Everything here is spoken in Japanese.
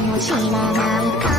も知らないか。